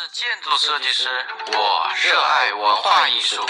是建筑设计师，我热爱文化艺术。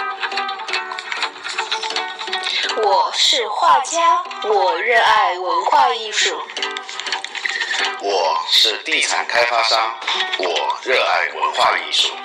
我是画家，我热爱文化艺术。我是地产开发商，我热爱文化艺术。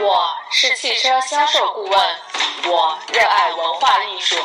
我是汽车销售顾问，我热爱文化艺术。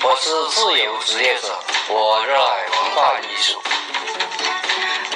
我是自由职业者，我热爱文化艺术。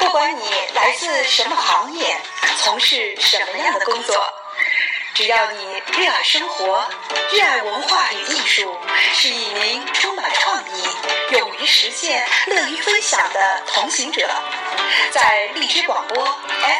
不管你来自什么行业，从事什么样的工作，只要你热爱生活，热爱文化与艺术，是一名充满创意、勇于实践、乐于分享的同行者，在荔枝广播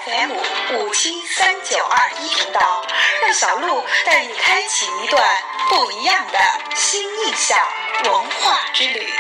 FM 五七三九二一频道，让小鹿带你开启一段不一样的新印象文化之旅。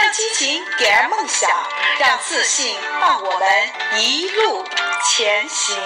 让激情点燃梦想，让自信伴我们一路前行。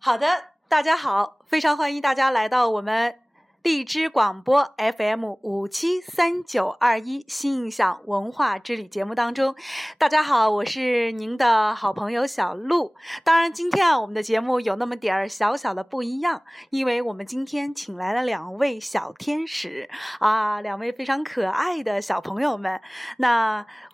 好的，大家好，非常欢迎大家来到我们荔枝广播 FM 五七三九二一新印象文化之旅节目当中。大家好，我是您的好朋友小鹿。当然，今天啊，我们的节目有那么点儿小小的不一样，因为我们今天请来了两位小天使啊，两位非常可爱的小朋友们。那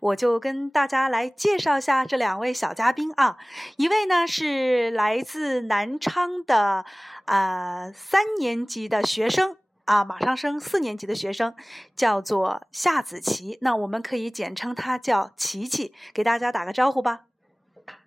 我就跟大家来介绍一下这两位小嘉宾啊，一位呢是来自南昌的呃三年级的学生。啊，马上升四年级的学生叫做夏子琪，那我们可以简称她叫琪琪，给大家打个招呼吧。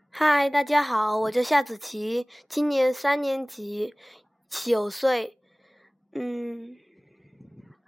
嗨，大家好，我叫夏子琪，今年三年级，九岁。嗯，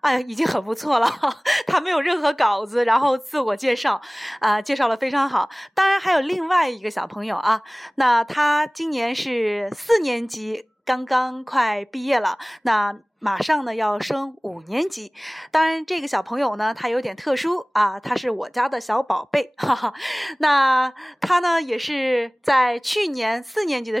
哎，已经很不错了。他没有任何稿子，然后自我介绍，啊，介绍的非常好。当然还有另外一个小朋友啊，那他今年是四年级，刚刚快毕业了。那马上呢要升五年级，当然这个小朋友呢他有点特殊啊，他是我家的小宝贝，哈哈。那他呢也是在去年四年级的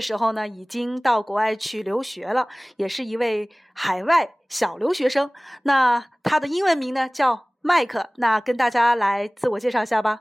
时候呢，已经到国外去留学了，也是一位海外小留学生。那他的英文名呢叫麦克，那跟大家来自我介绍一下吧。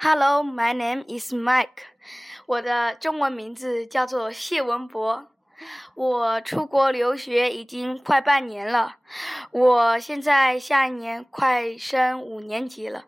Hello, my name is Mike，我的中文名字叫做谢文博。我出国留学已经快半年了，我现在下一年快升五年级了。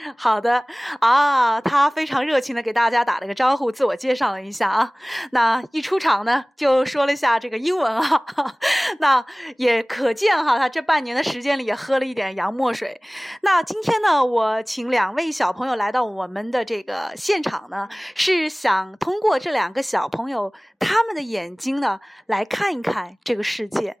好的啊，他非常热情的给大家打了个招呼，自我介绍了一下啊。那一出场呢，就说了一下这个英文啊，那也可见哈，他这半年的时间里也喝了一点洋墨水。那今天呢，我请两位小朋友来到我们的这个现场呢，是想通过这两个小朋友他们的眼睛呢，来看一看这个世界，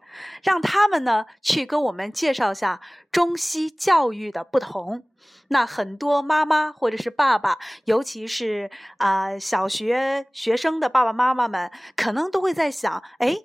让他们呢去跟我们介绍一下中西教育的不同。那很多妈妈或者是爸爸，尤其是啊、小学学生的爸爸妈妈们，可能都会在想：哎，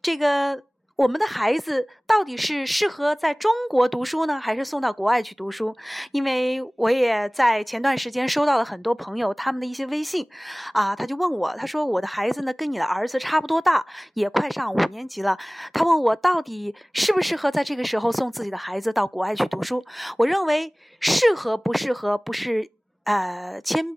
这个我们的孩子到底是适合在中国读书呢，还是送到国外去读书？因为我也在前段时间收到了很多朋友他们的一些微信，啊，他就问我，他说我的孩子呢跟你的儿子差不多大，也快上五年级了，他问我到底适不适合在这个时候送自己的孩子到国外去读书？我认为适合不适合不是。呃，千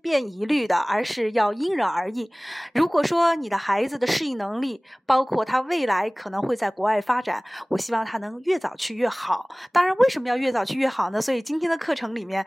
变一律的，而是要因人而异。如果说你的孩子的适应能力，包括他未来可能会在国外发展，我希望他能越早去越好。当然，为什么要越早去越好呢？所以今天的课程里面，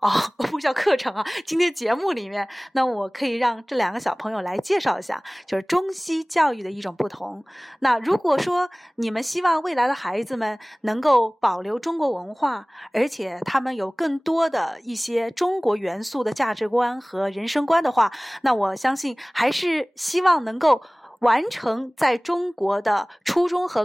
哦，不叫课程啊，今天节目里面，那我可以让这两个小朋友来介绍一下，就是中西教育的一种不同。那如果说你们希望未来的孩子们能够保留中国文化，而且他们有更多的一些中国元严肃的价值观和人生观的话，那我相信还是希望能够。完成在中国的初中和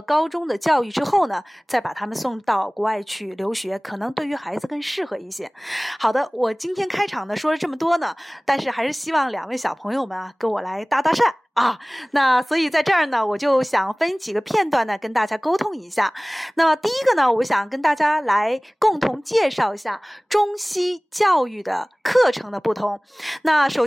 高中的教育之后呢，再把他们送到国外去留学，可能对于孩子更适合一些。好的，我今天开场呢说了这么多呢，但是还是希望两位小朋友们啊跟我来搭搭讪啊。那所以在这儿呢，我就想分几个片段呢跟大家沟通一下。那么第一个呢，我想跟大家来共同介绍一下中西教育的课程的不同。那首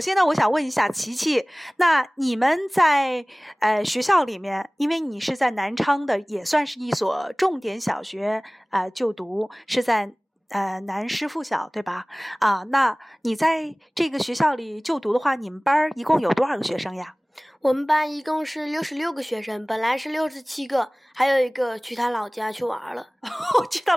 先呢，我想问一下琪琪，那你们在呃，学校里面，因为你是在南昌的，也算是一所重点小学啊、呃、就读，是在呃南师附小，对吧？啊，那你在这个学校里就读的话，你们班一共有多少个学生呀？我们班一共是六十六个学生，本来是六十七个，还有一个去他老家去玩了。去他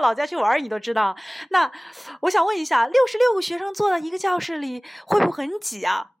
老家去玩，你都知道。那我想问一下，六十六个学生坐在一个教室里，会不会很挤啊？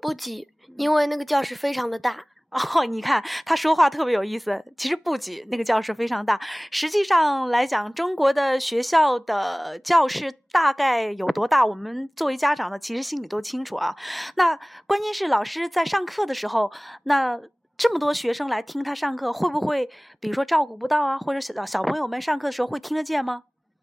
不挤，因为那个教室非常的大。哦，你看他说话特别有意思。其实不挤，那个教室非常大。实际上来讲，中国的学校的教室大概有多大？我们作为家长呢，其实心里都清楚啊。那关键是老师在上课的时候，那这么多学生来听他上课，会不会比如说照顾不到啊？或者小小朋友们上课的时候会听得见吗？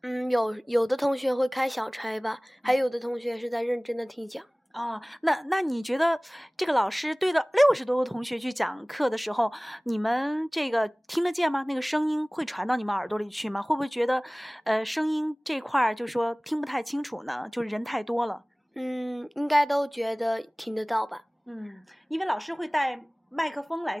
嗯，有有的同学会开小差吧，还有的同学是在认真的听讲。哦，那那你觉得这个老师对着六十多个同学去讲课的时候，你们这个听得见吗？那个声音会传到你们耳朵里去吗？会不会觉得，呃，声音这块儿就说听不太清楚呢？就是人太多了。嗯，应该都觉得听得到吧？嗯，因为老师会带麦克风来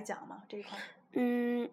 讲嘛，这一块。嗯，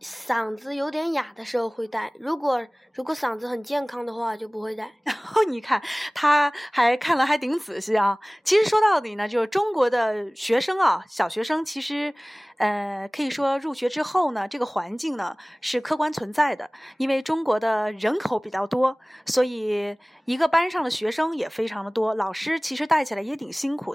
嗓子有点哑的时候会戴，如果如果嗓子很健康的话就不会戴。然 后，你看他还看了还挺仔细啊。其实说到底呢，就是中国的学生啊，小学生其实，呃，可以说入学之后呢，这个环境呢是客观存在的。因为中国的人口比较多，所以一个班上的学生也非常的多，老师其实带起来也挺辛苦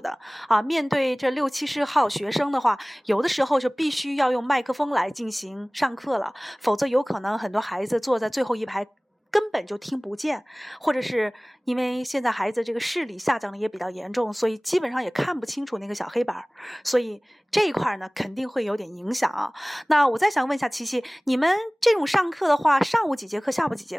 的啊。面对这六七十号学生的话，有的时候就必须要用麦克风来进行上课了，否则有可能很多孩子坐在最后一排。根本就听不见，或者是因为现在孩子这个视力下降的也比较严重，所以基本上也看不清楚那个小黑板儿，所以这一块呢肯定会有点影响啊。那我再想问一下琪琪，你们这种上课的话，上午几节课，下午几节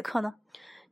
课呢？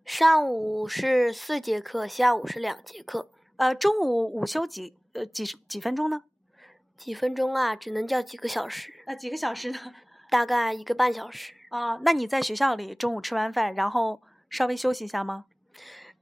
上午是四节课，下午是两节课。呃，中午午休几呃几几分钟呢？几分钟啊，只能叫几个小时。呃，几个小时呢？大概一个半小时。啊，那你在学校里中午吃完饭，然后稍微休息一下吗？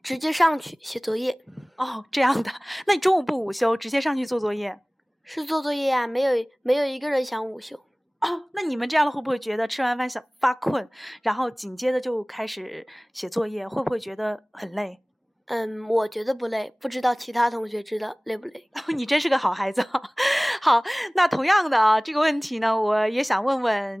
直接上去写作业。哦，这样的，那你中午不午休，直接上去做作业？是做作业啊，没有没有一个人想午休。哦，那你们这样的会不会觉得吃完饭想发困，然后紧接着就开始写作业，会不会觉得很累？嗯，我觉得不累，不知道其他同学知道累不累？你真是个好孩子。好，那同样的啊，这个问题呢，我也想问问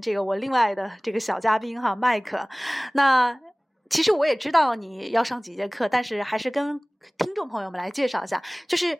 这个我另外的这个小嘉宾哈，麦克。那其实我也知道你要上几节课，但是还是跟听众朋友们来介绍一下，就是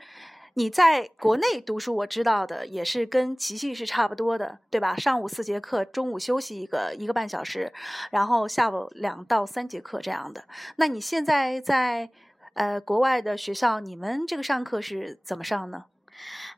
你在国内读书，我知道的也是跟琪琪是差不多的，对吧？上午四节课，中午休息一个一个半小时，然后下午两到三节课这样的。那你现在在呃国外的学校，你们这个上课是怎么上呢？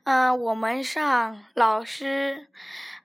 嗯、我们上老师，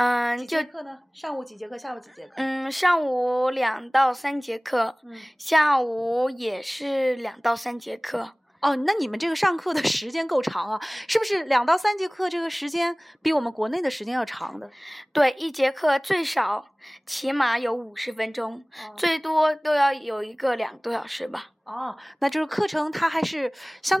嗯、几就节课呢？上午几节课，下午几节课？嗯，上午两到三节课，嗯。下午也是两到三节课。哦，那你们这个上课的时间够长啊，是不是两到三节课这个时间比我们国内的时间要长的？对，一节课最少起码有五十分钟，最多都要有一个两个多小时吧。哦，那就是课程它还是相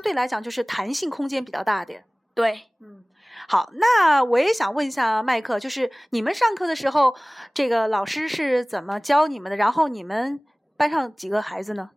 对来讲就是弹性空间比较大点。对，嗯，好，那我也想问一下麦克，就是你们上课的时候，这个老师是怎么教你们的？然后你们班上几个孩子呢？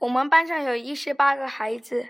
我们班上有一十八个孩子，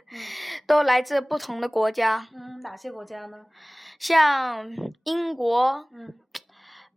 都来自不同的国家，嗯，哪些国家呢？像英国、嗯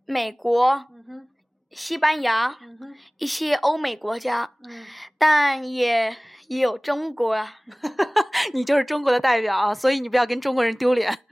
美国、嗯，西班牙嗯，一些欧美国家，嗯，但也也有中国啊，你就是中国的代表啊，所以你不要跟中国人丢脸。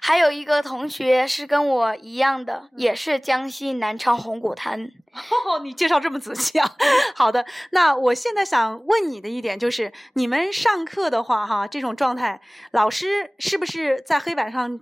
还有一个同学是跟我一样的，也是江西南昌红谷滩。哦，你介绍这么仔细啊！好的，那我现在想问你的一点就是，你们上课的话，哈，这种状态，老师是不是在黑板上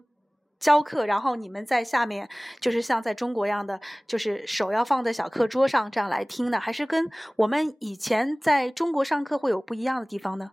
教课，然后你们在下面，就是像在中国一样的，就是手要放在小课桌上这样来听呢？还是跟我们以前在中国上课会有不一样的地方呢？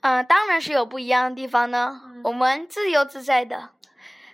嗯、当然是有不一样的地方呢。我们自由自在的，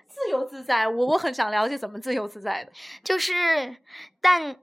自由自在，我我很想了解怎么自由自在的。就是，但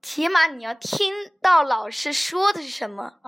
起码你要听到老师说的是什么。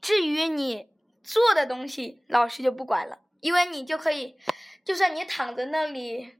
至于你做的东西，老师就不管了，因为你就可以，就算你躺在那里，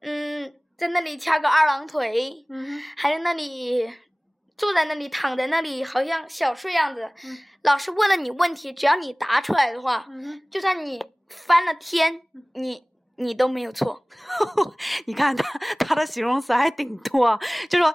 嗯，在那里掐个二郎腿，嗯，还在那里坐在那里，躺在那里，好像小睡样子。嗯老师问了你问题，只要你答出来的话，嗯就算你翻了天，你你都没有错。你看他他的形容词还挺多啊，就说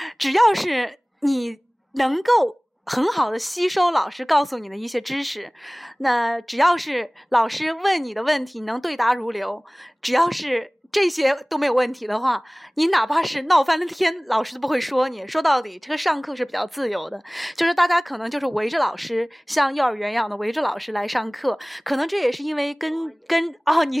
只要是你能够很好的吸收老师告诉你的一些知识，那只要是老师问你的问题你能对答如流，只要是。这些都没有问题的话，你哪怕是闹翻了天，老师都不会说你。说到底，这个上课是比较自由的，就是大家可能就是围着老师，像幼儿园一样的围着老师来上课。可能这也是因为跟跟哦，你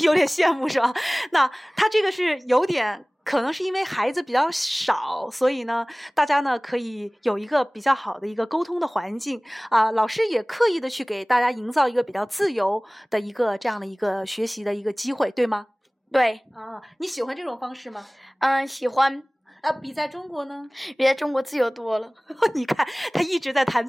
有点羡慕是吧？那他这个是有点，可能是因为孩子比较少，所以呢，大家呢可以有一个比较好的一个沟通的环境啊。老师也刻意的去给大家营造一个比较自由的一个这样的一个学习的一个机会，对吗？对，啊，你喜欢这种方式吗？嗯，喜欢啊，比在中国呢？比在中国自由多了。你看，他一直在谈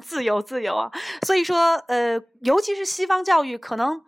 自由，自由啊。所以说，呃，尤其是西方教育，可能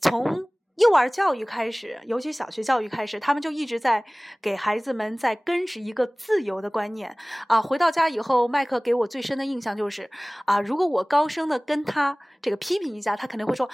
从幼儿教育开始，尤其小学教育开始，他们就一直在给孩子们在根植一个自由的观念啊。回到家以后，麦克给我最深的印象就是啊，如果我高声的跟他这个批评一下，他肯定会说：“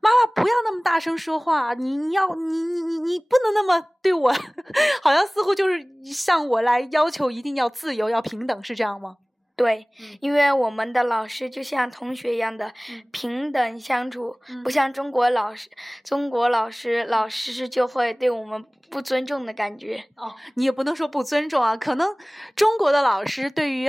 妈妈不要那么大声说话，你你要你你你你不能那么对我，好像似乎就是向我来要求一定要自由要平等，是这样吗？”对，嗯因为我们的老师就像同学一样的嗯平等相处，嗯不像中国老师，中国老师老师就会对我们不尊重的感觉。哦，你也不能说不尊重啊，可能中国的老师对于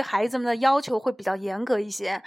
孩子们的要求会比较严格一些。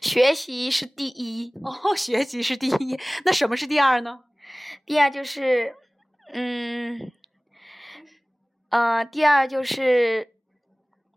学习是第一，哦，学习是第一，那什么是第二呢？第二就是，嗯，呃，第二就是，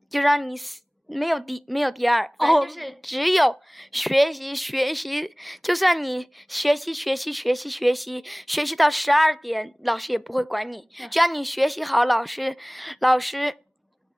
就让你死没有第没有第二，反正哦就是只有学习学习，就算你学习学习学习学习学习到十二点，老师也不会管你，只要你学习好，老师老师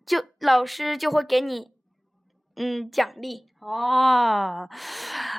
就老师就会给你嗯奖励。哦，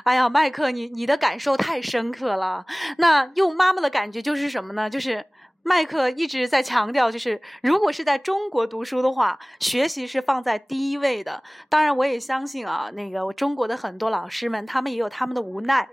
哎呀，麦克，你你的感受太深刻了。那用妈妈的感觉就是什么呢？就是麦克一直在强调，就是如果是在中国读书的话，学习是放在第一位的。当然，我也相信啊，那个我中国的很多老师们，他们也有他们的无奈。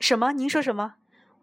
什么？您说什么？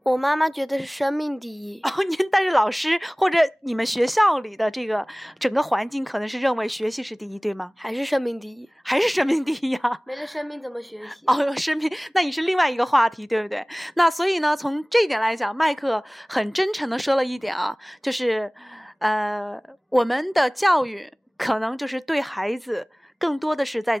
我妈妈觉得是生命第一。哦，您但是老师或者你们学校里的这个整个环境，可能是认为学习是第一，对吗？还是生命第一，还是生命第一啊？没了生命怎么学习？哦，生命，那你是另外一个话题，对不对？那所以呢，从这一点来讲，麦克很真诚的说了一点啊，就是，呃，我们的教育可能就是对孩子更多的是在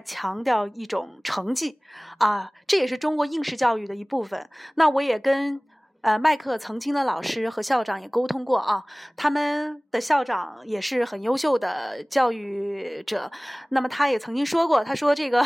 强调一种成绩啊，这也是中国应试教育的一部分。那我也跟。呃，麦克曾经的老师和校长也沟通过啊，他们的校长也是很优秀的教育者。那么他也曾经说过，他说这个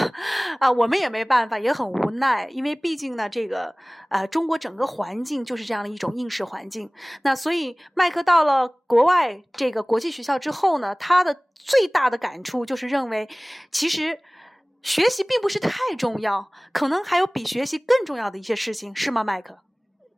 啊，我们也没办法，也很无奈，因为毕竟呢，这个呃，中国整个环境就是这样的一种应试环境。那所以麦克到了国外这个国际学校之后呢，他的最大的感触就是认为，其实学习并不是太重要，可能还有比学习更重要的一些事情，是吗，麦克？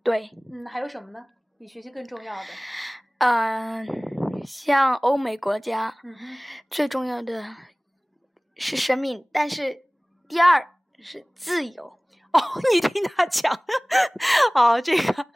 对，嗯，还有什么呢？比学习更重要的？嗯、像欧美国家，嗯，最重要的是生命，但是第二是自由。哦，你听他讲，哦，这个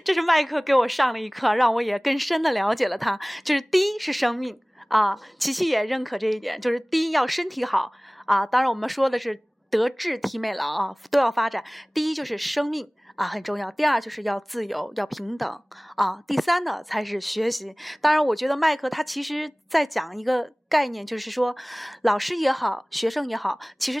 这是麦克给我上了一课，让我也更深的了解了他。就是第一是生命啊，琪琪也认可这一点，就是第一要身体好啊。当然我们说的是德智体美劳啊都要发展，第一就是生命。啊，很重要。第二就是要自由，要平等啊。第三呢才是学习。当然，我觉得麦克他其实在讲一个概念，就是说，老师也好，学生也好，其实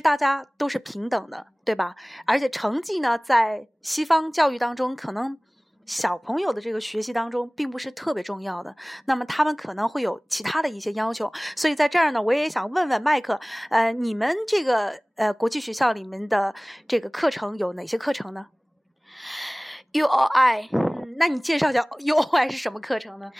大家都是平等的，对吧？而且成绩呢，在西方教育当中，可能小朋友的这个学习当中，并不是特别重要的。那么他们可能会有其他的一些要求。所以在这儿呢，我也想问问麦克，呃，你们这个呃国际学校里面的这个课程有哪些课程呢？U O I 嗯，那你介绍一下 U O I 是什么课程呢？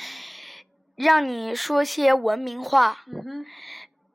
让你说些文明话，嗯哼，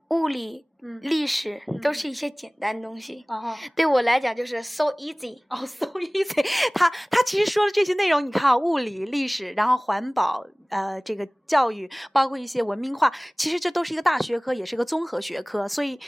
物理、嗯历史都是一些简单东西。对我来讲就是 so easy。哦、s o easy。他他其实说的这些内容，你看啊，物理、历史，然后环保，呃，这个教育，包括一些文明化，其实这都是一个大学科，也是一个综合学科。所以，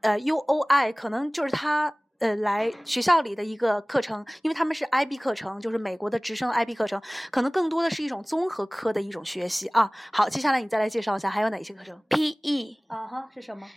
呃，U O I 可能就是他。呃，来学校里的一个课程，因为他们是 IB 课程，就是美国的直升 IB 课程，可能更多的是一种综合科的一种学习啊。好，接下来你再来介绍一下还有哪些课程？PE 啊哈，是什么？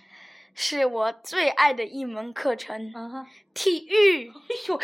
是我最爱的一门课程，啊哈。体育。哎呦，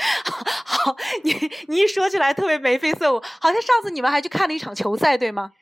好，你你一说起来特别眉飞色舞，好像上次你们还去看了一场球赛，对吗？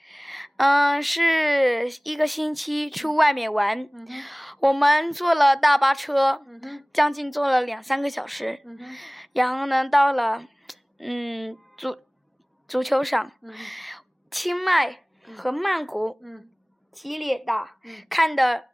嗯，是一个星期出外面玩，我们坐了大巴车，嗯，将近坐了两三个小时，嗯，然后呢，到了嗯足足球场，嗯，清迈和曼谷嗯激烈打，嗯看的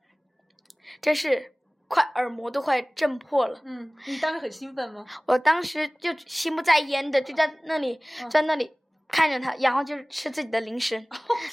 真是快耳膜都快震破了。嗯，你当时很兴奋吗？我当时就心不在焉的就在那里，嗯在那里看着他，然后就是吃自己的零食。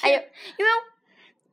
还有，因为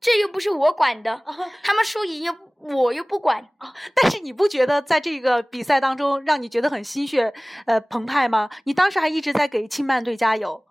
这又不是我管的，啊他们输赢又我又不管。但是你不觉得在这个比赛当中让你觉得很心血呃澎湃吗？你当时还一直在给青曼队加油。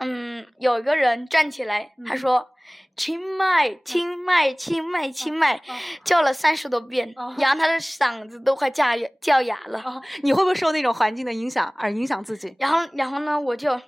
嗯，有一个人站起来，他嗯说：“清迈，清迈，清迈，清迈”，啊叫了三十多遍哦，然后他的嗓子都快叫哑叫哑了。啊，你会不会受那种环境的影响而影响自己？然后，然后呢，我就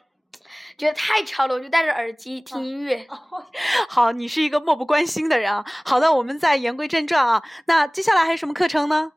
觉得太吵了，我就戴着耳机听音乐。好，你是一个漠不关心的人啊。好的，我们再言归正传啊。那接下来还有什么课程呢？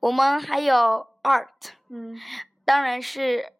我们还有 art，嗯，当然是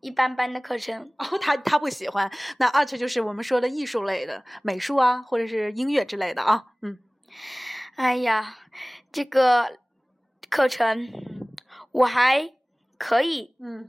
一般般的课程。哦，他他不喜欢。那 art 就是我们说的艺术类的，美术啊，或者是音乐之类的啊。嗯，哎呀，这个课程我还可以。嗯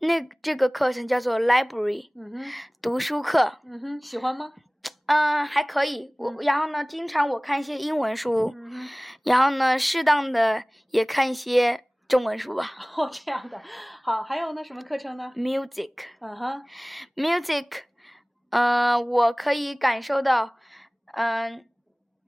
那这个课程叫做 library 嗯哼，读书课，嗯哼，喜欢吗？嗯，还可以。我然后呢，经常我看一些英文书，嗯，然后呢，适当的也看一些中文书吧。哦，这样的。好，还有呢，什么课程呢？music 嗯哼，music，嗯、我可以感受到，嗯、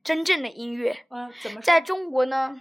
真正的音乐。嗯，怎么？在中国呢，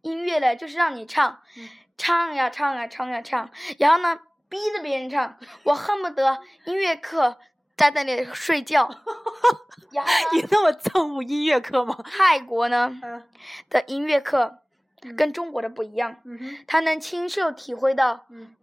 音乐呢就是让你唱，嗯唱呀唱呀唱呀唱，然后呢逼着别人唱，我恨不得音乐课在那里睡觉。你，那么憎恶音乐课吗？泰国呢嗯的音乐课嗯跟中国的不一样，嗯，他能亲身体会到，嗯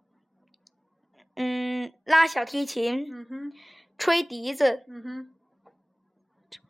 嗯，拉小提琴、吹笛子、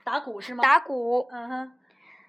打鼓是吗？打鼓，嗯哼，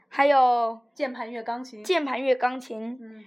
还有键盘乐钢琴。键盘乐、钢琴、嗯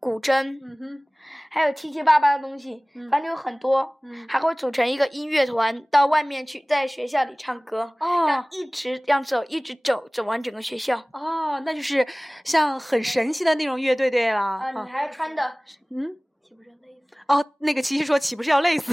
古筝，嗯哼还有七七八八的东西，嗯反正有很多。嗯。还会组成一个音乐团，到外面去，在学校里唱歌，哦一直这样走，一直走，走完整个学校。哦，那就是像很神奇的那种乐队对了。啊，啊你还要穿的，嗯，岂不是累哦，那个琪琪说岂不是要累死？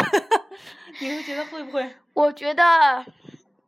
你会觉得会不会？我觉得，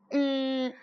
嗯，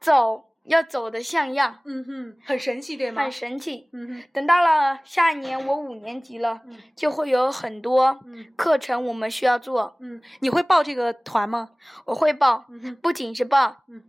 走要走的像样，嗯哼，很神奇对吗？很神奇。嗯哼，等到了下一年，我五年级了，嗯就会有很多嗯课程我们需要做。嗯，你会报这个团吗？我会报，嗯，不仅是报，嗯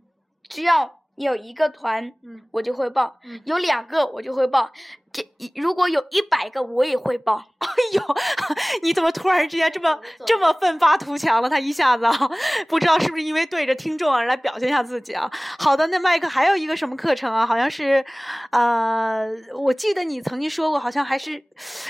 只要有一个团，嗯我就会报；嗯有两个我就会报。这如果有一百个，我也会报。哎呦，你怎么突然之间这么这么奋发图强了？他一下子啊，不知道是不是因为对着听众而来表现一下自己啊？好的，那麦克还有一个什么课程啊？好像是，呃，我记得你曾经说过，好像还是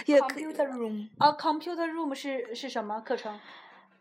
也 Computer room，啊，computer room 是是什么课程？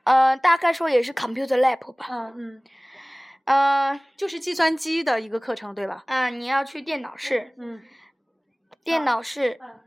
呃，大概说也是 computer lab 吧。嗯嗯，呃，就是计算机的一个课程，对吧？嗯、你要去电脑室，嗯。电脑室，嗯。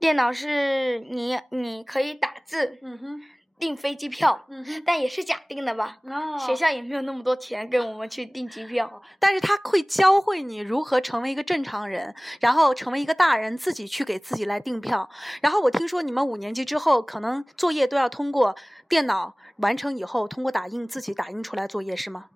电脑室你你可以打字嗯哼订飞机票，嗯，但也是假订的吧？哦学校也没有那么多钱给我们去订机票。但是他会教会你如何成为一个正常人，然后成为一个大人，自己去给自己来订票。然后我听说你们五年级之后，可能作业都要通过电脑完成以后，通过打印自己打印出来作业是吗？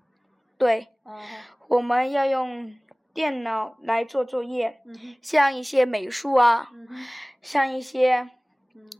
对，哦，我们要用电脑来做作业，嗯，像一些美术啊，嗯，像一些嗯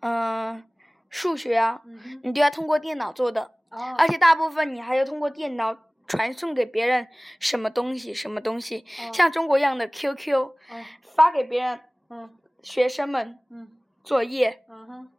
嗯、数学啊，嗯，你都要通过电脑做的，哦而且大部分你还要通过电脑传送给别人什么东西，什么东西，哦像中国一样的 QQ，、嗯发给别人嗯学生们嗯作业，嗯哼，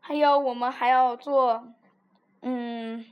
还有我们还要做，嗯，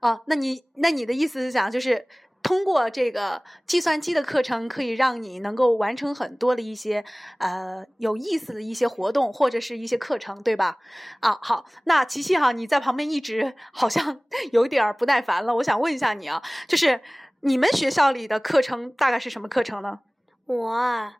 哦，那你那你的意思是讲，就是通过这个计算机的课程，可以让你能够完成很多的一些呃有意思的一些活动或者是一些课程，对吧？啊，好，那琪琪哈，你在旁边一直好像 有点儿不耐烦了，我想问一下你啊，就是你们学校里的课程大概是什么课程呢？我啊，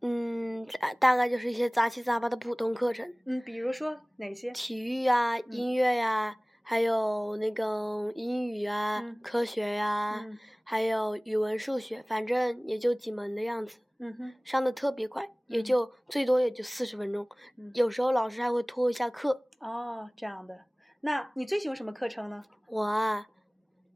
嗯，大大概就是一些杂七杂八的普通课程，嗯，比如说哪些？体育呀、音乐呀，还有那个英语啊、嗯科学呀，嗯还有语文、数学，反正也就几门的样子。嗯哼，上的特别快，也嗯就最多也就四十分钟，嗯有时候老师还会拖一下课。哦，这样的。那你最喜欢什么课程呢？我啊，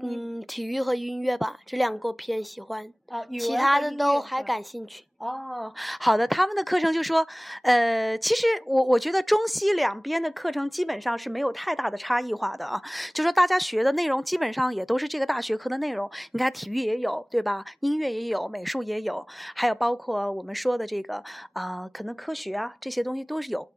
嗯体育和音乐吧，这两个我偏喜欢，啊，其他的都还感兴趣。哦，好的，他们的课程就说，呃，其实我我觉得中西两边的课程基本上是没有太大的差异化的啊，就说大家学的内容基本上也都是这个大学科的内容。你看体育也有，对吧？音乐也有，美术也有，还有包括我们说的这个啊、可能科学啊这些东西都是有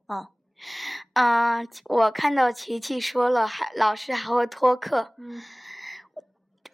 啊。啊、我看到琪琪说了，还老师还会拖课，嗯，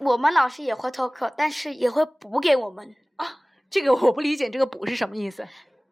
我们老师也会拖课，但是也会补给我们，啊这个我不理解，这个补是什么意思？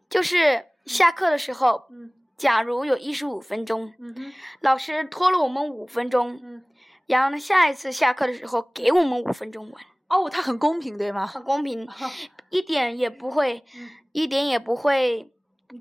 就是下课的时候，嗯。假如有一十五分钟，老师拖了我们五分钟，嗯，然后呢，下一次下课的时候给我们五分钟玩，哦，他很公平，对吗？很公平，一点也不会，嗯。一点也不会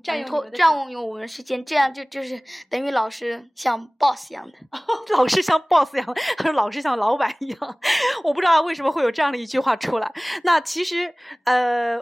占用占用我们的时间，这样就就是等于老师像 boss 一样的。老师像 boss 一样，他说老师像老板一样，我不知道为什么会有这样的一句话出来。那其实呃。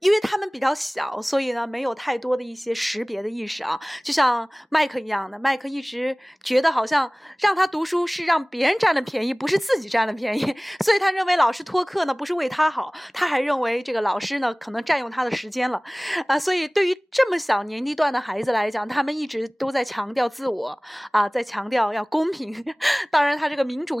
因为他们比较小，所以呢没有太多的一些识别的意识啊，就像麦克一样的，麦克一直觉得好像让他读书是让别人占了便宜，不是自己占了便宜，所以他认为老师拖课呢不是为他好，他还认为这个老师呢可能占用他的时间了，啊，所以对于这么小年纪段的孩子来讲，他们一直都在强调自我啊，在强调要公平。当然，他这个民主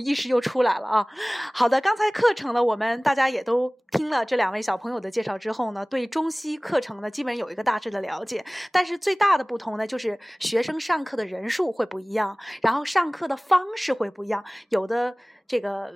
意识又出来了啊。好的，刚才课程呢，我们大家也都听了这两位小朋友的介绍之后呢，对中西课程呢，基本有一个大致的了解。但是最大的不同呢，就是学生上课的人数会不一样，然后上课的方式会不一样。有的这个、呃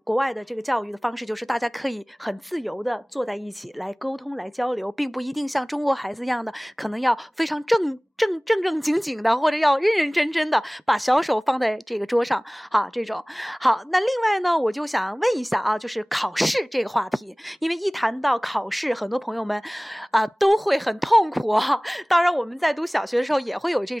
国外的这个教育的方式，就是大家可以很自由的坐在一起来沟通、来交流，并不一定像中国孩子一样的，可能要非常正正正正经经的，或者要认认真真的把小手放在这个桌上，哈，这种。好，那另外呢，我就想问一下啊，就是考试这个话题，因为一谈到考试，很多朋友们啊、都会很痛苦啊。当然，我们在读小学的时候也会有这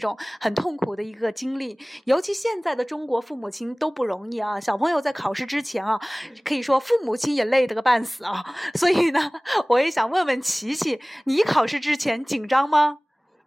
种很痛苦的一个经历，尤其现在的中国父母亲都不容易啊。小朋友在考试之前啊，可以说父母亲也累得个半死啊。所以呢，我也想问问琪琪，你考试之前紧张吗？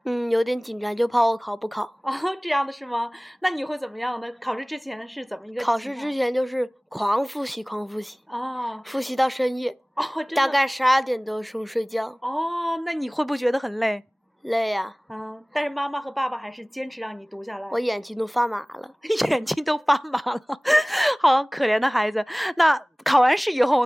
嗯，有点紧张，就怕我考不考。哦，这样的是吗？那你会怎么样呢？考试之前是怎么一个？考试之前就是狂复习，狂复习，啊复习到深夜，哦，大概十二点多钟睡觉，哦，那你会不会觉得很累？累呀、嗯，但是妈妈和爸爸还是坚持让你读下来。我眼睛都发麻了。眼睛都发麻了，好可怜的孩子。那考完试以后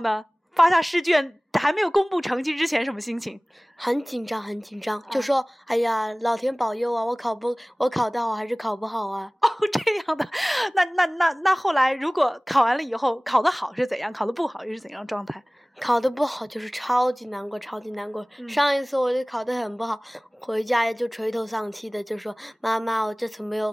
呢？发下试卷还没有公布成绩之前，什么心情？很紧张，很紧张，啊就说：“哎呀，老天保佑啊！我考不，我考得好还是考不好啊哦，这样的。那那那那后来，如果考完了以后考得好是怎样？考得不好又是怎样状态？？”考得不好就是超级难过，超级难过。嗯上一次我就考得很不好，回家就垂头丧气的就说：“妈妈，我这次没有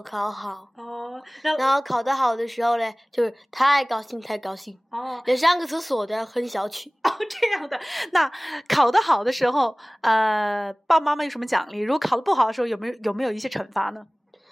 考好。哦，”然后考得好的时候嘞，就是太高兴，太高兴，哦连上个厕所都要哼小曲。哦这样的。那考得好的时候，呃，爸爸妈妈有什么奖励？如果考得不好的时候，有没有有没有一些惩罚呢？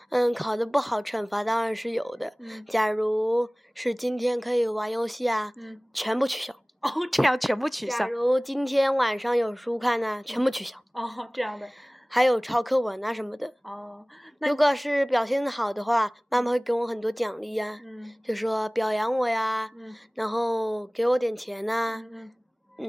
嗯，考得不好，惩罚当然是有的。嗯假如是今天可以玩游戏啊，嗯，全部取消。哦，这样全部取消假。如今天晚上有书看呢、全部取消。哦，这样的。还有抄课文啊什么的。哦，那如果是表现的好的话，妈妈会给我很多奖励呀、嗯就说表扬我呀，嗯然后给我点钱呐、嗯嗯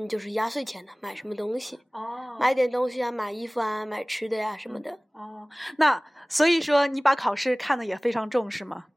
嗯，就是压岁钱呐、买什么东西，哦买点东西啊，买衣服啊，买吃的呀、什么的。哦，那所以说你把考试看的也非常重是吗？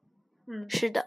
嗯，是的，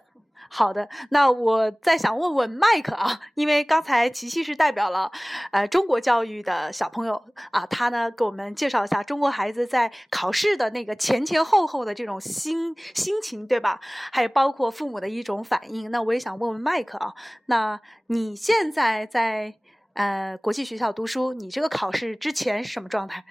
好的，那我再想问问麦克啊，因为刚才琪琪是代表了呃中国教育的小朋友啊，他呢给我们介绍一下中国孩子在考试的那个前前后后的这种心心情，对吧？还有包括父母的一种反应。那我也想问问麦克啊，那你现在在呃国际学校读书，你这个考试之前是什么状态？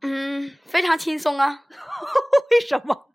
嗯，非常轻松啊。为什么？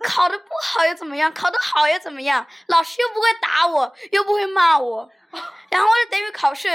考得不好又怎么样？考得好又怎么样？老师又不会打我，又不会骂我，然后我就等于考试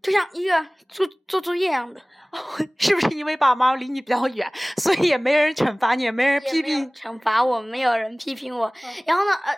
就像一个做做作业一样的。是不是因为爸妈离你比较远，所以也没人惩罚你，也没人批评？惩罚我，没有人批评我。然后呢，呃，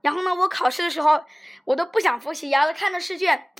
然后呢，我考试的时候我都不想复习，然后看着试卷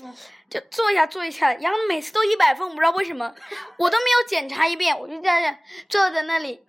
就做一下做一下，然后每次都一百分，我不知道为什么，我都没有检查一遍，我就在那坐在那里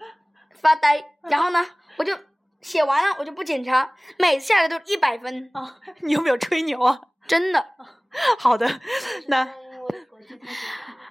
发呆。然后呢，我就写完了，我就不检查，每次下来都一百分，啊，你有没有吹牛啊？真的。好的，那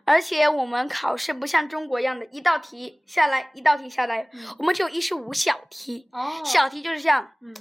而且我们考试不像中国一样的一道题下来一道题下来，我们只有一十五小题，哦小题就是像嗯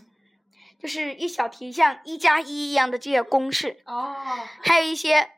就是一小题像一加一一样的这些公式，哦，还有一些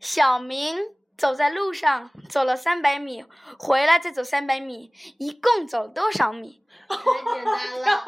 小明走在路上走了三百米，回来再走三百米，一共走了多少米？太简单了。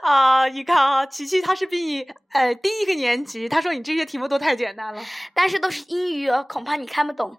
啊，你看啊，琪琪他是比你呃低一个年级，他说你这些题目都太简单了。但是都是英语哦，恐怕你看不懂。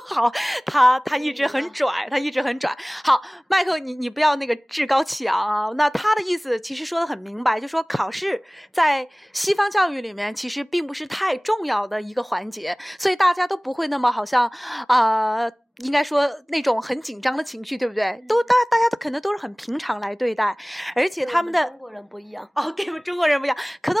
好，他他一直很拽，他一直很拽。好，麦克，你你不要那个趾高气昂啊。那他的意思其实说的很明白，就说考试在西方教育里面其实并不是太重要的一个环节，所以大家都不会那么好像啊。呃应该说那种很紧张的情绪，对不对？都大大家都可能都是很平常来对待，而且他们的中国人不一样。哦，跟我们中国人不一样，可能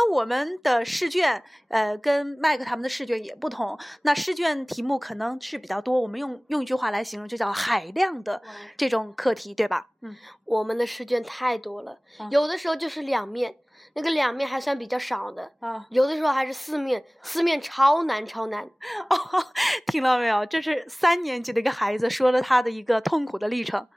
我们的试卷，呃，跟麦克他们的试卷也不同。那试卷题目可能是比较多，我们用用一句话来形容，就叫海量的这种课题，对吧？嗯，我们的试卷太多了，啊有的时候就是两面，那个两面还算比较少的，啊，有的时候还是四面，四面超难超难。哦，听到没有？这是三年级的一个孩子说了他的一个痛苦的历程。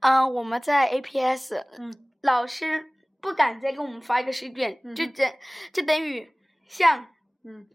嗯、我们在 APS，嗯，老师不敢再给我们发一个试卷，就嗯哼等就等于像嗯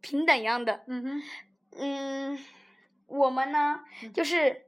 平等一样的。嗯哼，嗯，我们呢就是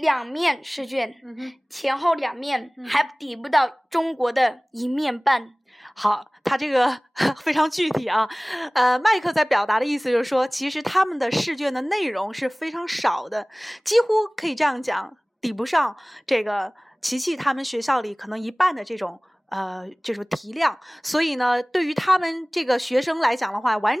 两面试卷，嗯。前后两面嗯还抵不到中国的一面半。好，他这个 非常具体啊。呃，麦克在表达的意思就是说，其实他们的试卷的内容是非常少的，几乎可以这样讲，抵不上这个琪琪他们学校里可能一半的这种。呃，这种题量，所以呢，对于他们这个学生来讲的话，完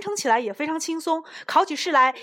成起来也非常轻松，考起试来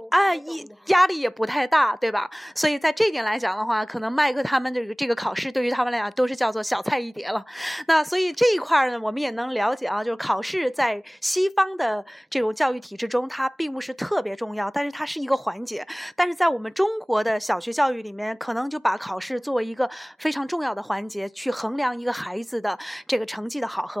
啊，一压力也不太大，对吧？所以在这点来讲的话，可能麦克他们这个这个考试对于他们来讲都是叫做小菜一碟了。那所以这一块呢，我们也能了解啊，就是考试在西方的这种教育体制中，它并不是特别重要，但是它是一个环节。但是在我们中国的小学教育里面，可能就把考试作为一个非常重要的环节，去衡量一个孩子的这个成绩的好和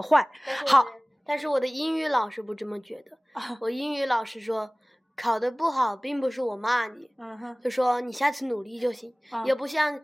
坏。好，但是我的英语老师不这么觉得，我英语老师说，考得不好并不是我骂你，嗯哼，就说你下次努力就行，啊。也不像我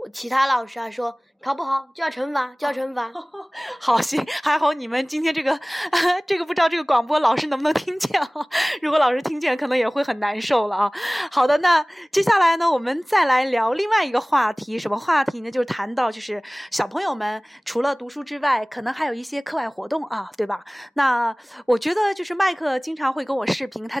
其他老师啊说考不好就要惩罚，就要惩罚。好行，还好你们今天这个 这个不知道这个广播老师能不能听见啊？如果老师听见，可能也会很难受了啊。好的，那接下来呢，我们再来聊另外一个话题，什么话题呢？就是谈到就是小朋友们除了读书之外，可能还有一些课外活动啊，对吧？那我觉得就是麦克经常会跟我视频，他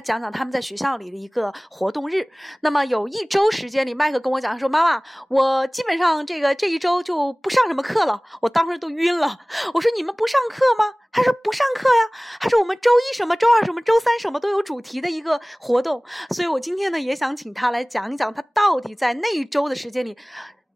讲讲他们在学校里的一个活动日。那么有一周时间里，麦克跟我讲说：“妈妈，我基本上这个这一周就不上什么课了。”我当时都晕了。我说：“你们不上课吗？”他说：“不上课呀。”他说：“我们周一什么、周二什么、周三什么都有主题的一个活动。”所以我今天呢，也想请他来讲一讲他到底在那一周的时间里。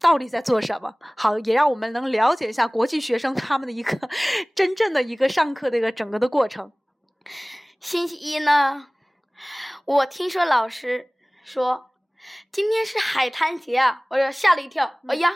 到底在做什么？好，也让我们能了解一下国际学生他们的一个 真正的一个上课的一个整个的过程。星期一呢，我听说老师说今天是海滩节啊，我就吓了一跳。哎呀，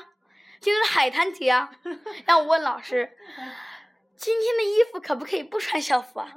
今天是海滩节啊！让我问老师，今天的衣服可不可以不穿校服啊？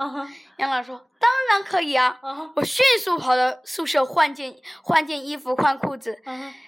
杨老师说当然可以啊。我迅速跑到宿舍换件换件衣服换裤子，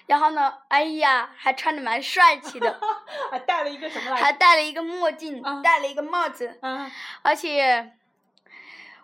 然后呢，哎呀，还穿的蛮帅气的，还戴了一个什么来还？戴了一个墨镜啊，戴了一个帽子，啊而且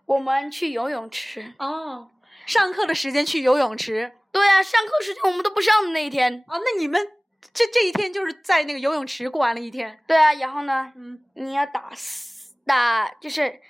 我们去游泳池。哦，上课的时间去游泳池对啊，上课时间我们都不上的那一天。啊？那你们这这一天就是在那个游泳池过完了一天？对啊，然后呢，嗯你要打死打就是，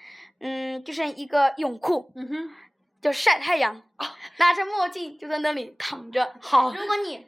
嗯，就是一个泳裤，嗯哼，就晒太阳，拿着墨镜就在那里躺着。好，如果你，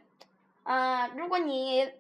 呃，如果你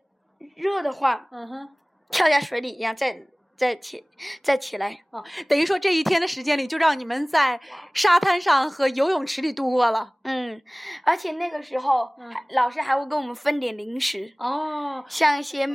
热的话，嗯哼。跳下水里，然后再再起再起来。哦，等于说这一天的时间里，就让你们在沙滩上和游泳池里度过了。嗯，而且那个时候，老师还会给我们分点零食，哦，像一些，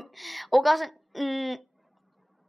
我告诉，嗯，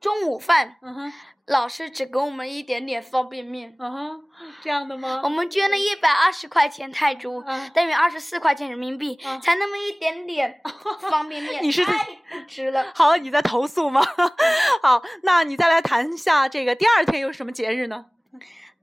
中午饭嗯哼，老师只给我们一点点方便面，嗯哼，这样的吗？我？们捐了一百二十块钱泰铢，嗯。等于二十四块钱人民币，嗯。才那么一点点 方便面，你是太不值了。好，你在投诉吗？好，那你再来谈一下这个第二天有什么节日呢？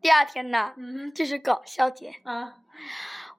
第二天呢，嗯就是搞笑节，哼，啊，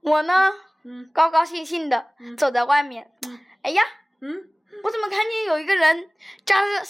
我呢嗯。高高兴兴的嗯。走在外面，嗯。哎呀，嗯，我怎么看见有一个人扎了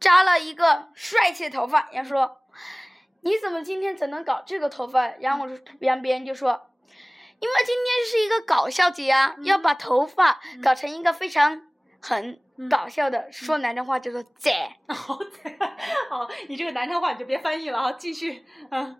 扎了一个帅气的头发？然后说：“你怎么今天怎能搞这个头发？”然后我说，然后别人就说：“因为今天是一个搞笑节啊，要把头发搞成一个非常很嗯搞笑的，说南昌话叫做“贼 好，好，你这个南昌话你就别翻译了啊，继续，嗯”。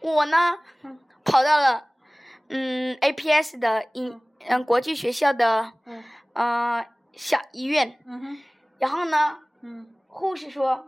我呢嗯，跑到了嗯 APS 的英嗯国际学校的嗯呃小医院，嗯哼，然后呢，嗯，护士说：“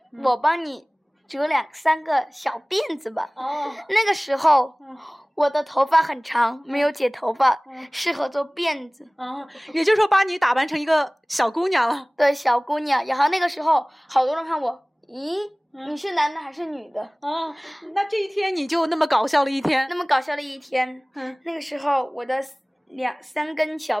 嗯我帮你折两三个小辫子吧。哦，那个时候嗯我的头发很长，没有剪头发，嗯适合做辫子哦，也就是说把你打扮成一个小姑娘了。对小姑娘。然后那个时候，好多人看我，咦，嗯你是男的还是女的？哦，那这一天你就那么搞笑了一天。那么搞笑的一天。嗯那个时候，我的两三根小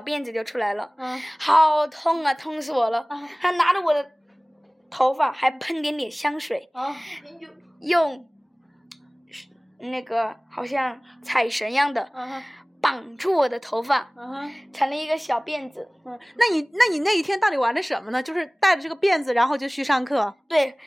辫子就出来了，嗯好痛啊，痛死我了！啊他拿着我的头发，还喷点点香水。啊用那个好像彩绳一样的绑住我的头发，成了一个小辫子。嗯，那你那你那一天到底玩的什么呢？就是带着这个辫子，然后就去上课。对，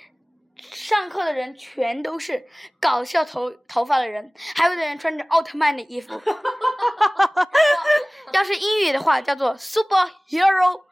上课的人全都是搞笑头头发的人，还有的人穿着奥特曼的衣服。要是英语的话，叫做 superhero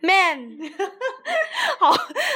man，好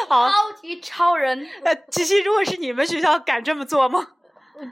好，超级超人。呃，琪琪，如果是你们学校敢这么做吗？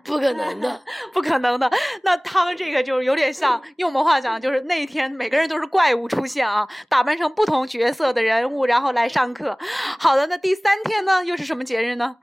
不可能的。不可能的。那他们这个就是有点像，用我们话讲，就是那一天每个人都是怪物出现啊，打扮成不同角色的人物，然后来上课。好的，那第三天呢，又是什么节日呢？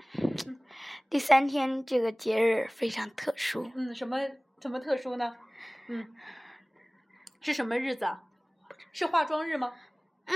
第三天这个节日非常特殊，嗯，什么什么特殊呢？嗯，是什么日子啊？是化妆日吗？嗯，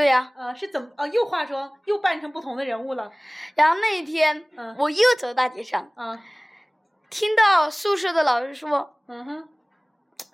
对呀、呃，是怎么？呃，又化妆，又扮成不同的人物了。然后那一天，嗯我又走大街上，啊，听到宿舍的老师说，嗯哼，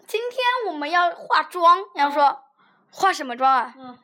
今天我们要化妆，然后说化什么妆啊？嗯，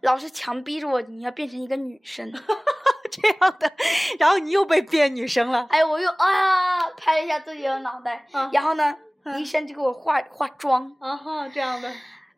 老师强逼着我，你要变成一个女生。这样的，然后你又被变女生了。哎，我又啊拍了一下自己的脑袋，啊然后呢，嗯医生就给我化化妆。啊哈，这样的。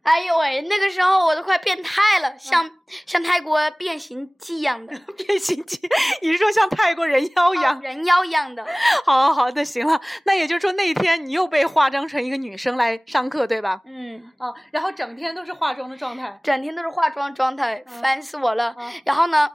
哎呦喂，那个时候我都快变态了，像、像泰国变形记一样的，变形记，你是说像泰国人妖一样？人妖一样的。好好好，那行了。那也就是说那一天你又被化妆成一个女生来上课，对吧？嗯，哦，然后整天都是化妆的状态。整天都是化妆状态，嗯烦死我了。啊然后呢，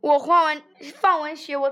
我化完放完学，我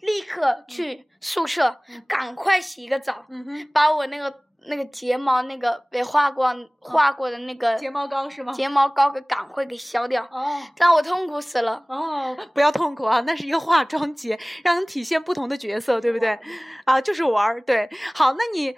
立刻去宿舍，赶快洗一个澡，嗯，把我那个那个睫毛那个被画过画过的那个睫毛膏是吗？睫毛膏给赶快给消掉，哦让我痛苦死了。哦，不要痛苦啊，那是一个化妆节，让人体现不同的角色，对不对？啊，就是玩儿。对，好，那你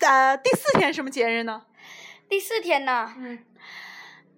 呃第四天什么节日呢？第四天呢，嗯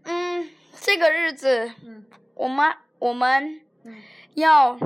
嗯，这个日子嗯我们我们嗯要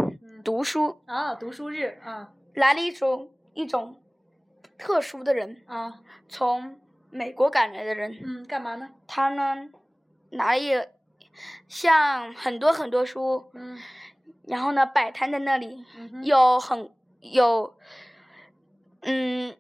读书，啊，读书日啊来了一种一种特殊的人，啊。从美国赶来的人，嗯，干嘛呢？他呢拿了一像很多很多书，嗯。然后呢摆摊在那里，嗯有很有，嗯，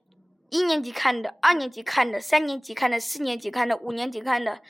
一年级看的，二年级看的，三年级看的，四年级看的，五年级看的，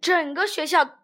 整个学校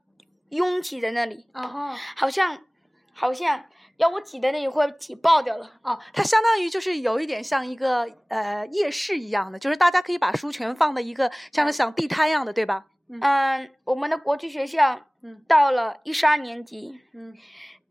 拥挤在那里，啊哈。好像好像要我挤在那一会挤爆掉了。哦，它相当于就是有一点像一个呃夜市一样的，就是大家可以把书全放在一个像是像地摊一样的，对吧？嗯，我们的国际学校嗯到了一十二年级，嗯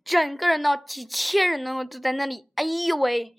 整个人呢几千人呢都在那里，哎呦喂，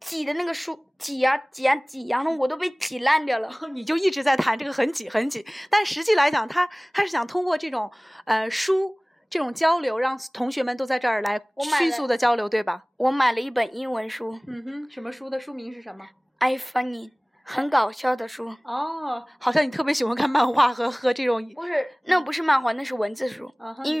挤的那个书挤呀挤呀挤，然后我都被挤烂掉了。你就一直在谈这个很挤很挤，但实际来讲，他他是想通过这种呃书这种交流，让同学们都在这儿来迅速的交流，对吧？我买了一本英文书嗯哼，什么书的书名是什么？，I funny，很搞笑的书。哦，好像你特别喜欢看漫画和和这种，不是，那不是漫画，那是文字书，英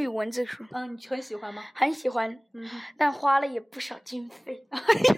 语文字书，嗯，你很喜欢吗？很喜欢，嗯哼。但花了也不少经费。哎呦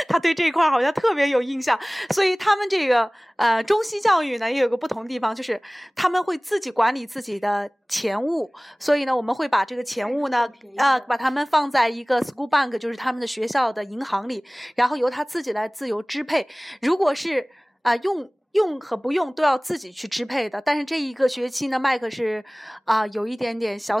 他对这一块儿好像特别有印象，所以他们这个呃中西教育呢也有个不同地方，就是他们会自己管理自己的钱物，所以呢我们会把这个钱物呢啊、把它们放在一个 school bank，就是他们的学校的银行里，然后由他自己来自由支配。如果是啊、用。用和不用都要自己去支配的，但是这一个学期呢，麦克是啊、有一点点小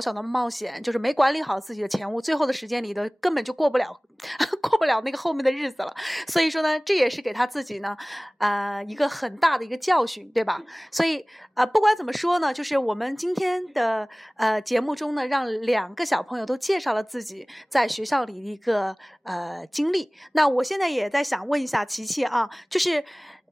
小的冒险，就是没管理好自己的钱物，最后的时间里头根本就过不了，过不了那个后面的日子了。所以说呢，这也是给他自己呢，呃，一个很大的一个教训，对吧？所以呃，不管怎么说呢，就是我们今天的呃节目中呢，让两个小朋友都介绍了自己在学校里的一个呃经历。那我现在也在想问一下琪琪啊，就是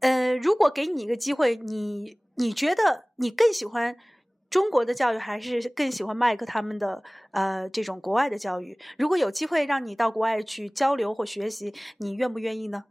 呃，如果给你一个机会，你你觉得你更喜欢？中国的教育还是更喜欢麦克他们的呃这种国外的教育。如果有机会让你到国外去交流或学习，你愿不愿意呢？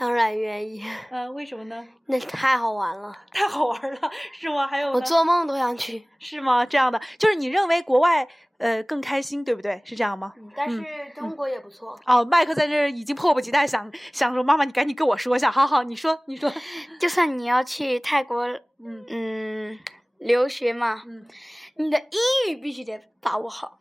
当然愿意，呃，为什么呢？那太好玩了，太好玩了，是吗？还有我做梦都想去。是吗？这样的，就是你认为国外呃更开心，对不对？是这样吗？但是中国也不错。哦，麦克在这儿已经迫不及待想想说，妈妈你赶紧跟我说一下，好好，你说你说，就算你要去泰国，嗯嗯，留学嘛，嗯，你的英语必须得把握好。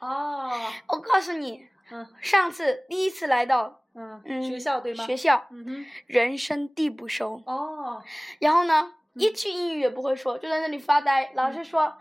哦，我告诉你，嗯上次第一次来到嗯嗯学校对吗？学校，人生地不熟，哦，然后呢，嗯。一句英语也不会说，就在那里发呆。老师说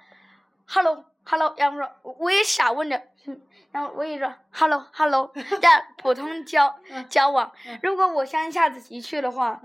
，hello hello，然后说我也傻问着，嗯 然后我也说 hello hello，这样普通交 交往。嗯。如果我乡下自己去的话，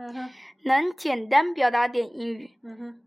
能简单表达点英语，嗯哼，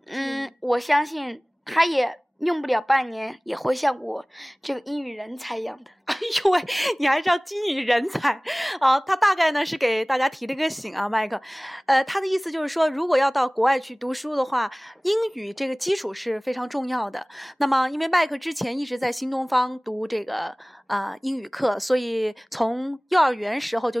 嗯，我相信他也用不了半年，也会像我这个英语人才一样的。哎呦喂，你还知道英语人才啊？他大概呢是给大家提了个醒啊，麦克。呃，他的意思就是说，如果要到国外去读书的话，英语这个基础是非常重要的。那么，因为麦克之前一直在新东方读这个啊、英语课，所以从幼儿园时候就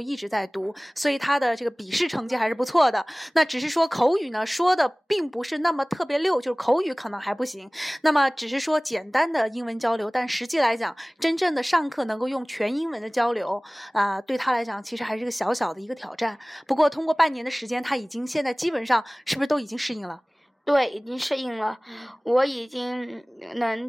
一直在读，所以他的这个笔试成绩还是不错的。那只是说口语呢说的并不是那么特别溜，就是口语可能还不行。那么只是说简单的英文交流，但实际来讲，真正的上课能够用全英文的交流啊、对他来讲其实还是个小小的一个挑战。不过通过半年的时间，他已经现在基本上是不是都已经适应了？对，已经适应了，我已经能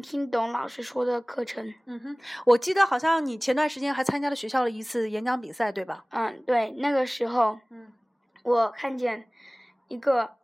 听懂老师说的课程。嗯哼，我记得好像你前段时间还参加了学校的一次演讲比赛，对吧？嗯，对，那个时候，嗯我看见一个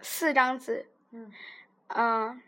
四张纸，嗯嗯，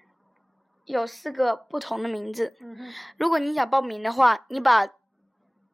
有四个不同的名字。嗯如果你想报名的话，你把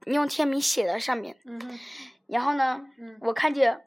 你用签名写在上面，嗯然后呢，嗯我看见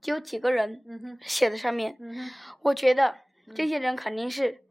就有几个人写在上面，嗯，我觉得这些人肯定是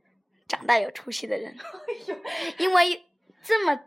长大有出息的人，因为这么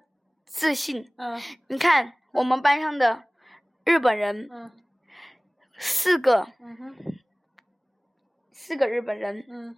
自信。嗯你看我们班上的日本人，嗯四个嗯四个日本人嗯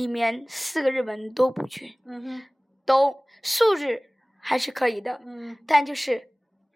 里面，四个日本人都不去，嗯哼都素质还是可以的，嗯。但就是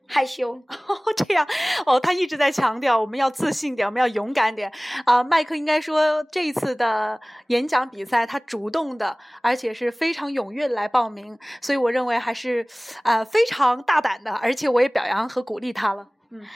害羞。哦，这样哦，他一直在强调我们要自信点，我们要勇敢点啊、麦克应该说这一次的演讲比赛，他主动的，而且是非常踊跃的来报名，所以我认为还是呃非常大胆的，而且我也表扬和鼓励他了。嗯，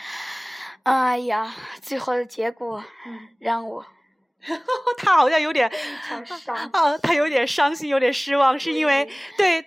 哎呀，最后的结果嗯让我 他好像有点。啊，他有点伤心，有点失望，是因为对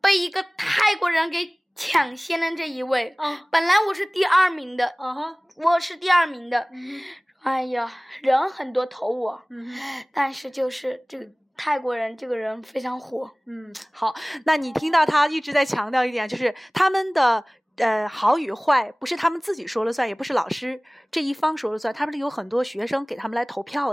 被一个泰国人给抢先了这一位。啊本来我是第二名的，啊哈，我是第二名的。嗯哎呀，人很多投我，嗯但是就是这个泰国人这个人非常火。嗯，好，那你听到他一直在强调一点，就是他们的。呃，好与坏不是他们自己说了算，也不是老师这一方说了算，他们是有很多学生给他们来投票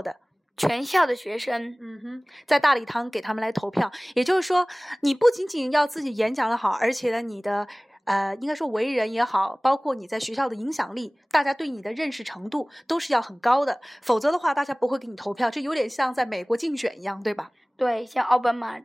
的。全校的学生，嗯哼，在大礼堂给他们来投票，也就是说，你不仅仅要自己演讲的好，而且呢，你的呃，应该说为人也好，包括你在学校的影响力，大家对你的认识程度都是要很高的，否则的话，大家不会给你投票。这有点像在美国竞选一样，对吧？对，像奥巴马，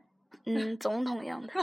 嗯，总统一样的。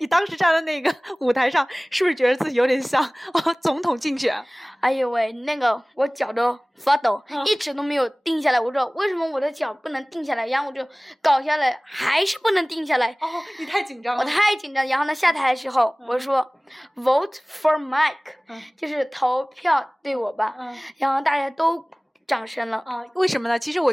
你当时站在那个舞台上，是不是觉得自己有点像哦总统竞选？哎呦喂，那个我脚都发抖，嗯一直都没有定下来。我说为什么我的脚不能定下来？然后我就搞下来，还是不能定下来。哦，你太紧张了我。太紧张，然后呢，下台的时候我说，vote for Mike，、嗯就是投票对我吧。嗯然后大家都掌声了。啊，为什么呢？其实我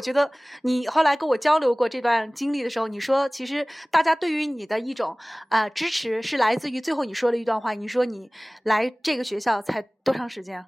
觉得你后来跟我交流过这段经历的时候，你说其实大家对于你的一种呃支持是来自于最后你说了一段话，你说你来这个学校才多长时间啊？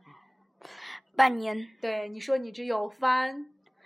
半年，对，你说你只有 five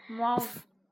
months，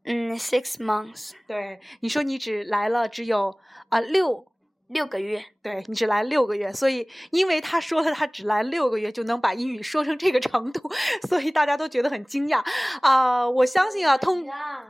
嗯，six months，对，你说你只来了只有啊、六。六个月。对你只来六个月，所以因为他说了他只来六个月就能把英语说成这个程度，所以大家都觉得很惊讶啊、我相信啊，通啊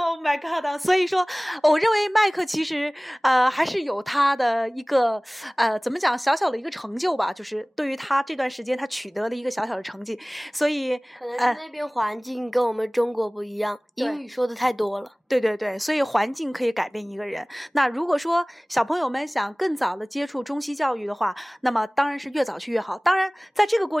，Oh my God！所以说，我认为麦克其实呃还是有他的一个呃怎么讲小小的一个成就吧，就是对于他这段时间他取得了一个小小的成绩，所以可能呃是那边环境跟我们中国不一样，英语说的太多了。对对对，所以环境可以改变一个人。那如果说小朋友们想更早的接触中西教育的话，那么当然是越早去越好。当然，在这个过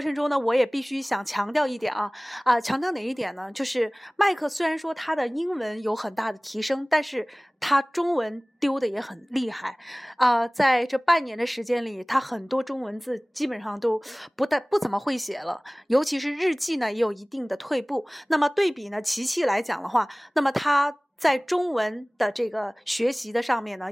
程中呢，我也必须想强调一点啊啊、强调哪一点呢？就是麦克虽然说他的英文有很大的提升，但是他中文丢的也很厉害啊、在这半年的时间里，他很多中文字基本上都不但不怎么会写了，尤其是日记呢也有一定的退步。那么对比呢，琪琪来讲的话，那么他在中文的这个学习的上面呢，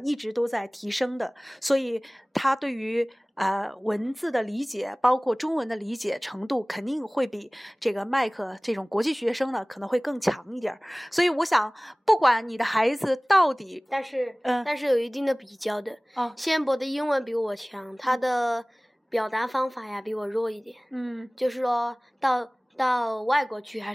一直都在提升的，所以他对于呃文字的理解，包括中文的理解程度，肯定会比这个麦克这种国际学生呢可能会更强一点儿。所以我想，不管你的孩子到底但是，嗯但是有一定的比较的。哦先博的英文比我强，他的表达方法呀比我弱一点，嗯，就是说到到外国去还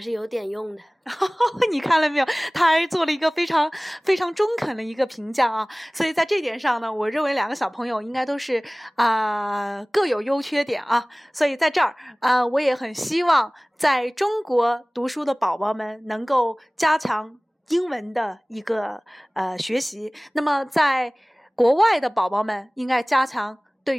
是有点用的。你看了没有？他还做了一个非常非常中肯的一个评价啊。所以在这点上呢，我认为两个小朋友应该都是啊、各有优缺点啊。所以在这儿啊、我也很希望在中国读书的宝宝们能够加强英文的一个呃学习。那么在国外的宝宝们应该加强。对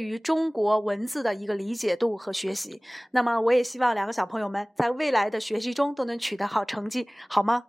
于中国文字的一个理解度和学习，那么我也希望两个小朋友们在未来的学习中都能取得好成绩，好吗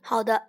好的，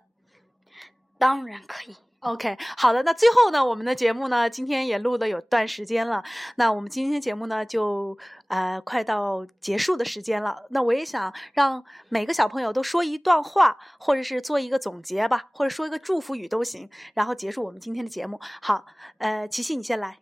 当然可以。？OK，好的。那最后呢，我们的节目呢，今天也录的有段时间了。那我们今天节目呢，就呃快到结束的时间了。那我也想让每个小朋友都说一段话，或者是做一个总结吧，或者说一个祝福语都行，然后结束我们今天的节目。好，呃，琪琪你先来。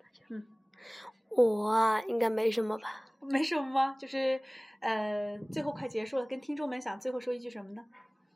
我啊应该没什么吧。没什么吗？就是呃，最后快结束了，跟听众们想最后说一句什么呢？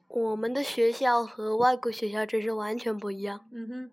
我们的学校和外国学校真是完全不一样。嗯哼。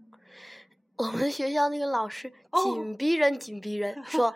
我们学校那个老师哦紧逼人，紧逼人，说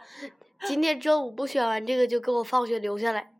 今天中午不选完这个就给我放学留下来。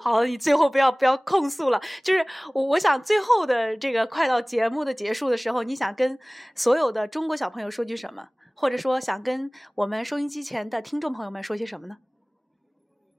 好，你最后不要不要控诉了。就是我我想最后的这个快到节目的结束的时候，你想跟所有的中国小朋友说句什么，或者说想跟我们收音机前的听众朋友们说些什么呢？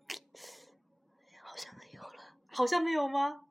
好像没有了。好像没有吗？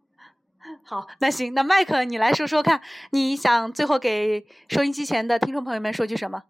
好，那行，那麦克你来说说看，你想最后给收音机前的听众朋友们说句什么？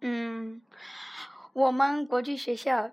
嗯，我们国际学校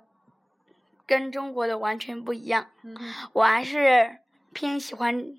跟中国的完全不一样，嗯我还是偏喜欢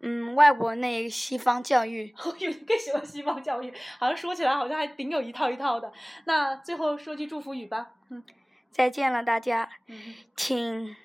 嗯外国那西方教育。我以为你更喜欢西方教育，好像说起来好像还挺有一套一套的。那最后说句祝福语吧。嗯再见了，大家，嗯请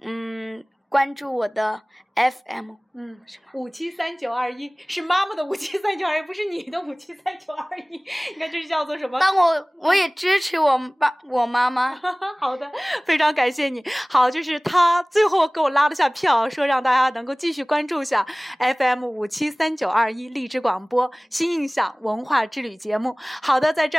嗯关注我的 FM。嗯，五七三九二一是妈妈的五七三九二一，不是你的五七三九二一。你看这是叫做什么？当我我也支持我爸我妈妈。好的，非常感谢你。好，就是他最后给我拉了下票，说让大家能够继续关注下 FM 五七三九二一荔枝广播新印象文化之旅节目。好的，在这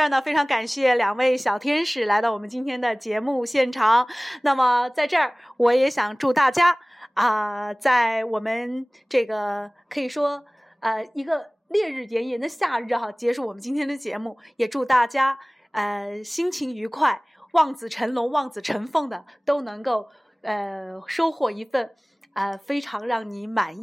儿呢，非常感谢两位小天使来到我们今天的节目现场。那么在这儿，我也想祝大家。啊，在我们这个可以说呃一个烈日炎炎的夏日哈，结束我们今天的节目，也祝大家呃心情愉快，望子成龙、望子成凤的都能够呃收获一份呃非常让你满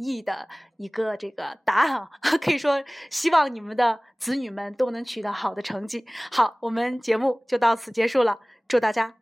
意的一个这个答案啊，可以说希望你们的子女们都能取得好的成绩。好，我们节目就到此结束了，祝大家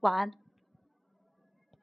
晚安。